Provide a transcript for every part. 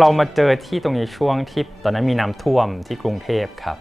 เรามาเจอที่ตรงนี้ช่วงที่ตอนนั้นมีน้ำท่วมที่กรุงเทพครับ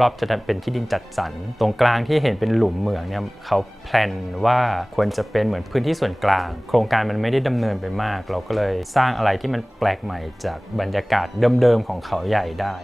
รอบๆจะเป็นที่ดินจัดสรรตรงกลางที่เห็นเป็นหลุมเหมืองเนี่ยเขาแพลนว่าควรจะเป็นเหมือนพื้นที่ส่วนกลาง โครงการมันไม่ได้ดำเนินไปมาก เราก็เลยสร้างอะไรที่มันแปลกใหม่จากบรรยากาศเดิมๆของเขาใหญ่ได้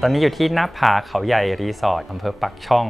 ตอนนี้อยู่ที่หน้าผาเขาใหญ่รีสอร์ทอำเภอปักช่อง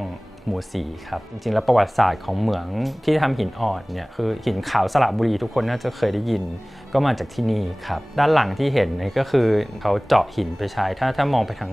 หมู่สีครับ จริงๆ แล้วประวัติศาสตร์ของเหมืองที่ทำหินอ่อนเนี่ยคือหินขาวสระบุรีทุกคนน่าจะเคยได้ยิน ก็มาจากที่นี่ครับ ด้านหลังที่เห็นนี่ก็คือเขาเจาะหินไปใช้ ถ้าถ้ามองไปทาง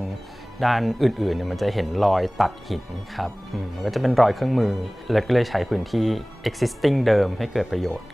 ด้านอื่นๆเนี่ยมันจะเห็นรอยตัดหินครับมมันก็จะเป็นรอยเครื่องมือ แล้วก็เลยใช้พื้นที่ existing เดิมให้เกิดประโยชน์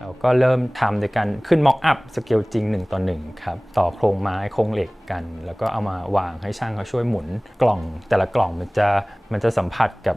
เราก็เริ่มทำโดยการขึ้นม็อกอัพสเกลจริง 1 ต่อ1ครับต่อโครงไม้โครงเหล็กกัน แล้วก็เอามาวางให้ช่างเขาช่วยหมุนกล่อง แต่ละกล่องมันจะมันจะสัมผัสกับ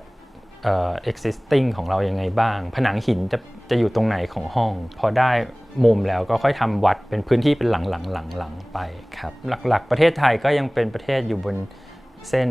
เอ่อ existing ของเรายังไงบ้าง ผนังหินจะจะอยู่ตรงไหนของห้อง พอได้มุมแล้วก็ค่อยทำวัดเป็นพื้นที่เป็นหลังหลังหลังหลังๆไปครับหลักๆ ประเทศไทยก็ยังเป็นประเทศอยู่บน เส้น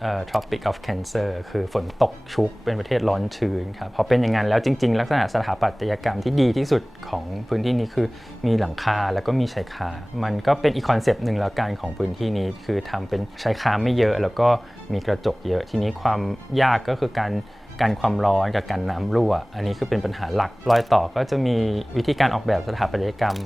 เอ่อ Tropic of Cancer คือฝนตกชุกเป็นประเทศร้อนชื้นครับพอเป็นอย่างนั้นแล้วจริง ๆ ลักษณะสถาปัตยกรรมที่ดีที่สุดของพื้นที่นี้คือมีหลังคาแล้วก็มีชายคา มันก็เป็นอีกคอนเซปต์หนึ่งแล้วกันของพื้นที่นี้ คือทำเป็นชายคาไม่เยอะแล้วก็มีกระจกเยอะ ทีนี้ความยากก็คือการการความร้อนกับการน้ำรั่ว อันนี้คือเป็นปัญหาหลัก รอยต่อก็จะมีวิธีการออกแบบสถาปัตยกรรม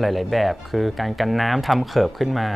หลาย ๆ แบบ คือการกันน้ำทำเขิบขึ้นมา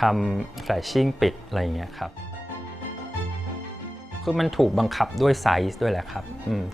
ทำแฟลชชิ่งปิดอะไรอย่างเงี้ยครับคือมันถูกบังคับด้วยไซส์ด้วยแหละครับ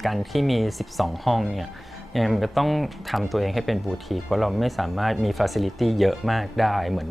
การที่มี 12 ห้องเนี่ยยังไงมันก็ต้องทำตัวเองให้เป็นบูติกเพราะเราไม่สามารถมีฟ a ซิลิตี้เยอะมากได้เหมือน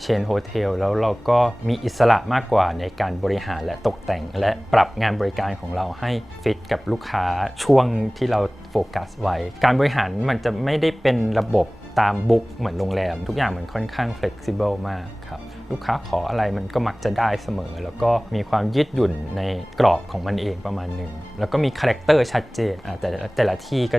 เชนโฮเทลแล้วเราก็มีอิสระมากกว่าในการบริหารและตกแต่ง และปรับงานบริการของเราให้ฟิตกับลูกค้าช่วงที่เราโฟกัสไว้ การบริหารมันจะไม่ได้เป็นระบบ ตามบุ๊กเหมือนโรงแรม ทุกอย่างมันค่อนข้าง flexible มากครับลูกค้าขออะไรมันก็มักจะได้เสมอ แล้วก็มีความยืดหยุ่นในกรอบของมันเองประมาณหนึ่งแล้วก็มีคาแรคเตอร์ชัดเจนแต่แต่ละที่ก็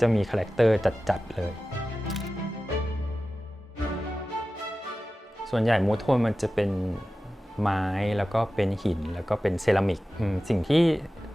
จะมีคาแรคเตอร์จัดๆเลยส่วนใหญ่มูทโทนมันจะเป็นไม้แล้วก็เป็นหินแล้วก็เป็นเซรามิกสิ่งที่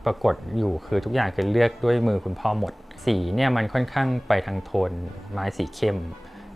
ปรากฏอยู่คือทุกอย่างคือเลือกด้วยมือคุณพ่อหมด สีเนี่ยมันค่อนข้างไปทางโทนไม้สีเข้ม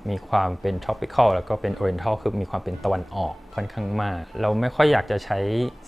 มีความเป็น tropical แล้วก็เป็น oriental คือมีความเป็นตะวันออกค่อนข้างมาก เราไม่ค่อยอยากจะใช้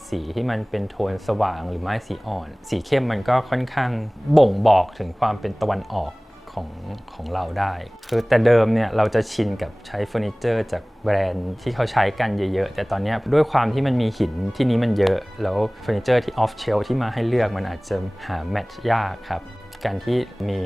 สีที่มันเป็นโทนสว่างหรือไม้สีอ่อน สีเข้มมันก็ค่อนข้างบ่งบอกถึงความเป็นตะวันออกของของเราได้ คือแต่เดิมเนี่ยเราจะชินกับใช้เฟอร์นิเจอร์จากแบรนด์ที่เขาใช้กันเยอะๆ แต่ตอนนี้ด้วยความที่มันมีหินที่นี้มันเยอะ แล้วเฟอร์นิเจอร์ที่ออฟเชลที่มาให้เลือกมันอาจจะหาแมทช์ยากครับ การที่มี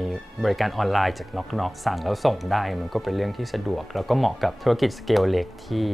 บริการออนไลน์จากน็อกน็อกสั่งแล้วส่งได้ มันก็เป็นเรื่องที่สะดวก แล้วก็เหมาะกับธุรกิจสเกลเล็กที่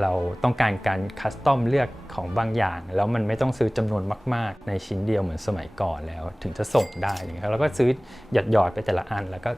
เราต้องการการคัสตอมเลือกของบางอย่าง แล้วมันไม่ต้องซื้อจำนวนมาก ๆ ในชิ้นเดียวเหมือนสมัยก่อนแล้ว ถึงจะส่งได้นะครับแล้วก็ซื้อหยอดหยอดๆไปแต่ละอัน แล้วก็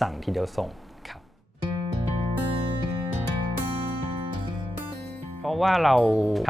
สั่งทีเดียวส่ง ว่าเรา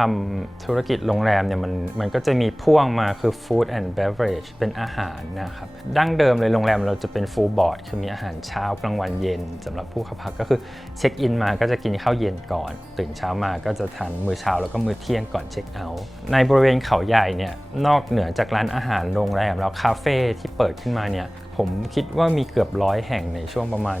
ทำธุรกิจโรงแรมเนี่ยมันมันก็จะมีพ่วงมาคือ food and beverage เป็นอาหารนะครับ ดั้งเดิมเลยโรงแรมเราจะเป็น full board คือมีอาหารเช้ากลางวันเย็นสำหรับผู้เข้าพักก็คือเช็คอินมาก็จะกินข้าวเย็นก่อน ตื่นเช้ามาก็จะทานมื้อเช้าแล้วก็มื้อเที่ยงก่อนเช็คเอาท์ในบริเวณเขาใหญ่เนี่ยนอกเหนือจากร้านอาหารโรงแรมแล้วคาเฟ่ที่เปิดขึ้นมาเนี่ยผมคิดว่ามีเกือบร้อยแห่งในช่วงประมาณ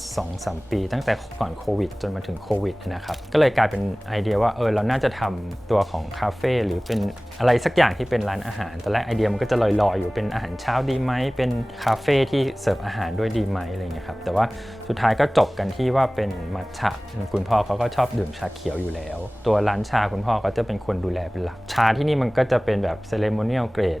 2-3 ปี ตั้งแต่ก่อนโควิด จนมาถึงโควิดนะครับ ก็เลยกลายเป็นไอเดียว่าเออเราน่าจะทำตัวของคาเฟ่หรือเป็นอะไรสักอย่างที่เป็นร้านอาหาร ตอนแรกไอเดียมันก็จะลอยๆ อยู่เป็นอาหารเช้าดีไหม เป็นคาเฟ่ที่เสิร์ฟอาหารด้วยดีไหมอะไรเงี้ยครับ แต่ว่าสุดท้ายก็จบกันที่ว่าเป็นมัทฉะคุณพ่อเขาก็ชอบดื่มชาเขียวอยู่แล้ว ตัวร้านชาคุณพ่อก็จะเป็นคนดูแลเป็นหลัก ชาที่นี่มันก็จะเป็นแบบเซเลโมเนียลเกรด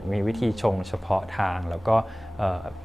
มีวิธีชงเฉพาะทาง แล้วก็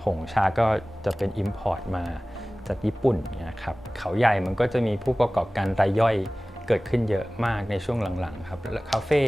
ผงชาก็จะเป็น Import มา จากญี่ปุ่นนี่ยครับเขาใหญ่มันก็จะมีผู้ประกอบการรายย่อยเกิดขึ้นเยอะมากในช่วงหลังๆครับคาเฟ่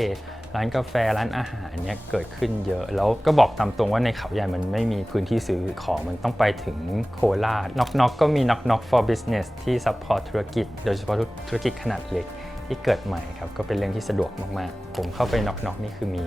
ร้านกาแฟร้านอาหารเนี่ยเกิดขึ้นเยอะ แล้วก็บอกตามตรงว่าในเขาใหญ่มันไม่มีพื้นที่ซื้อของมันต้องไปถึงโคราชน็อกน็อกก็มีน็อกน็อก for business ที่ support ธุรกิจ โดยเฉพาะธุรกิจขนาดเล็กที่เกิดใหม่ครับก็เป็นเรื่องที่สะดวกมากๆ ผมเข้าไปน็อกน็อกนี่คือมี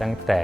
ตั้งแต่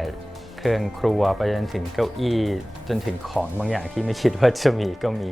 เครื่องครัวไปจนถึงเก้าอี้จนถึงของบางอย่างที่ไม่คิดว่าจะมีก็มี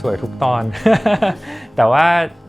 สวยทุกตอน แต่ว่า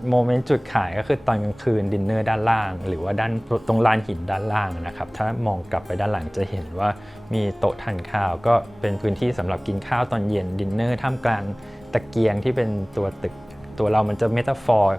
โมเมนต์จุดขายก็คือตอนกลางคืนดินเนอร์ด้านล่าง หรือว่าด้านตรงลานหินด้านล่างนะครับ ถ้ามองกลับไปด้านหลังจะเห็นว่ามีโต๊ะทานข้าว ก็เป็นพื้นที่สำหรับกินข้าวตอนเย็นดินเนอร์ท่ามกลางตะเกียงที่เป็นตัวตึก ตัวเรามันจะเมตาฟอร์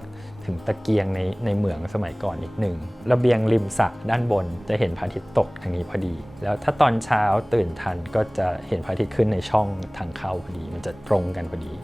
ถึงตะเกียงในในเหมืองสมัยก่อนอีกหนึ่งระเบียงริมสระด้านบนจะเห็นพระอาทิตย์ตกทางนี้พอดี แล้วถ้าตอนเช้าตื่นทันก็จะเห็นพระอาทิตย์ขึ้นในช่องทางเข้าพอดี มันจะตรงกันพอดี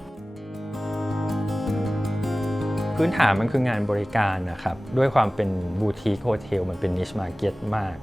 พื้นฐานมันคืองานบริการนะครับ ด้วยความเป็นบูติกโฮเทลมันเป็นนิชมาร์เก็ตมาก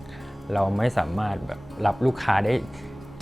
เราไม่สามารถแบบรับลูกค้าได้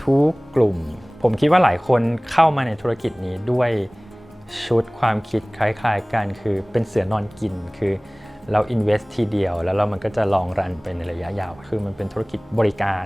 ทุกกลุ่ม ผมคิดว่าหลายคนเข้ามาในธุรกิจนี้ด้วย ชุดความคิดคล้ายๆกันคือเป็นเสือนอนกินคือเรา invest ทีเดียว แล้วเรามันก็จะลองรันไปในระยะยาว คือมันเป็นธุรกิจบริการ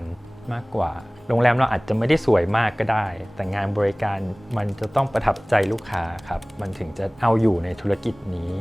มากกว่า โรงแรมเราอาจจะไม่ได้สวยมากก็ได้ แต่งานบริการมันจะต้องประทับใจลูกค้าครับ มันถึงจะเอาอยู่ในธุรกิจนี้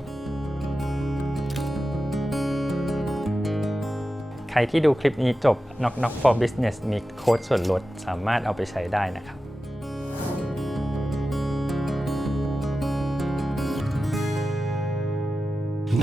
ใครที่ดูคลิปนี้จบ Knock Knock for Business มีโค้ดส่วนลดสามารถเอาไปใช้ได้นะครับ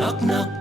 Knock knock